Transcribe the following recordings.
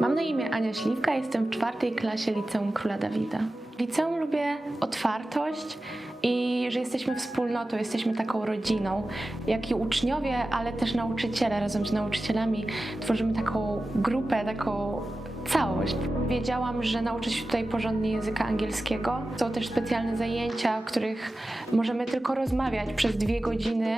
Mam na imię Ania Śliwka, jestem w czwartej klasie Liceum Króla Dawida. Liceum lubię otwartość i że jesteśmy wspólnotą, jesteśmy taką rodziną. Jak i uczniowie, ale też nauczyciele razem z nauczycielami tworzymy taką grupę, taką całość. Wiedziałam, że nauczę się tutaj porządnie języka angielskiego. Są też specjalne zajęcia, w których możemy tylko rozmawiać przez dwie godziny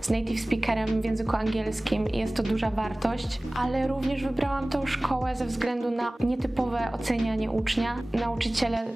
z native speakerem w języku angielskim i jest to duża wartość. Ale również wybrałam tą szkołę ze względu na nietypowe ocenianie ucznia. Nauczyciele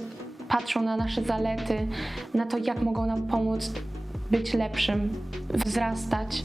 patrzą na nasze zalety, na to, jak mogą nam pomóc być lepszym, wzrastać.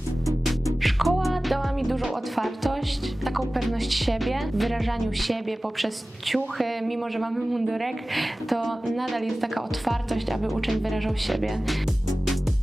Dała mi dużą otwartość, taką pewność siebie, w wyrażaniu siebie poprzez ciuchy. Mimo, że mamy mundurek, to nadal jest taka otwartość, aby uczeń wyrażał siebie.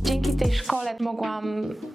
Dzięki tej szkole mogłam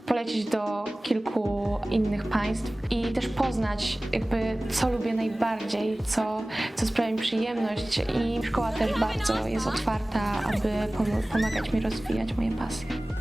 polecieć do kilku innych państw i też poznać jakby co lubię najbardziej, co, co sprawia mi przyjemność i szkoła też bardzo jest otwarta, aby pom- pomagać mi rozwijać moje pasje.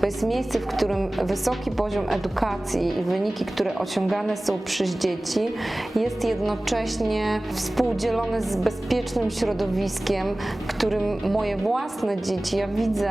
To jest miejsce, w którym wysoki poziom edukacji i wyniki, które osiągane są przez dzieci, jest jednocześnie współdzielony z bezpiecznym środowiskiem, w którym moje własne dzieci, ja widzę,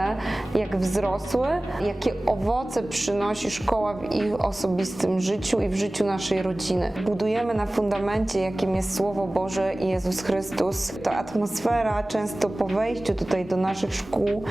jak wzrosły, jakie owoce przynosi szkoła w ich osobistym życiu i w życiu naszej rodziny. Budujemy na fundamencie, jakim jest Słowo Boże i Jezus Chrystus. Ta atmosfera często po wejściu tutaj do naszych szkół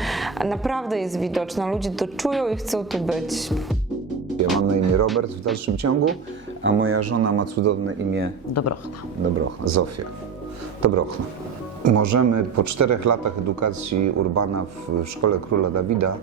naprawdę jest widoczna. Ludzie to czują i chcą tu być. Ja mam na imię Robert w dalszym ciągu, a moja żona ma cudowne imię Dobrochna. Dobrochna, Zofia. Dobrochna. Możemy po czterech latach edukacji urbana w w Szkole Króla Dawida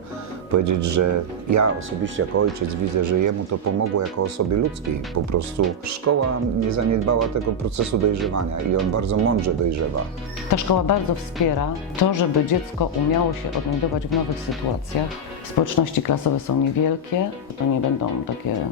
powiedzieć, że ja osobiście jako ojciec widzę, że jemu to pomogło jako osobie ludzkiej. Po prostu szkoła nie zaniedbała tego procesu dojrzewania i on bardzo mądrze dojrzewa. Ta szkoła bardzo wspiera to, żeby dziecko umiało się odnajdować w nowych sytuacjach. Społeczności klasowe są niewielkie, to nie będą takie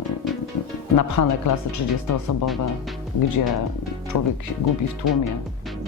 napchane klasy 30-osobowe, gdzie człowiek gubi w tłumie.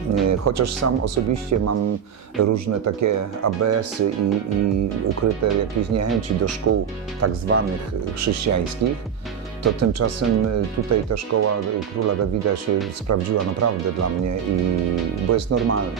Nie, Chociaż sam osobiście mam różne takie ABS-y i, i ukryte jakieś niechęci do szkół tak zwanych chrześcijańskich, to tymczasem y, tutaj ta szkoła Króla Dawida się sprawdziła naprawdę dla mnie, i, bo jest normalna.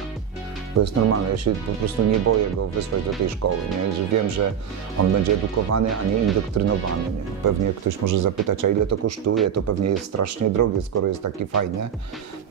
Bo jest normalne, ja się po prostu nie boję go wysłać do tej szkoły, nie? że wiem, że on będzie edukowany, a nie indoktrynowany. Nie? Pewnie ktoś może zapytać, a ile to kosztuje, to pewnie jest strasznie drogie, skoro jest takie fajne.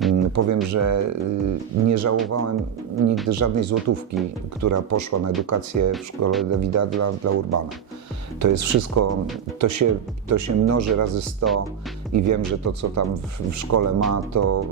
Mm, Powiem, że y, nie żałowałem nigdy żadnej złotówki, która poszła na edukację w szkole Dawida dla, dla Urbana. To jest wszystko, to się, to się mnoży razy 100 i wiem, że to, co tam w, w szkole ma, to,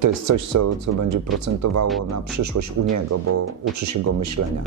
to jest coś, co, co będzie procentowało na przyszłość u niego, bo uczy się go myślenia.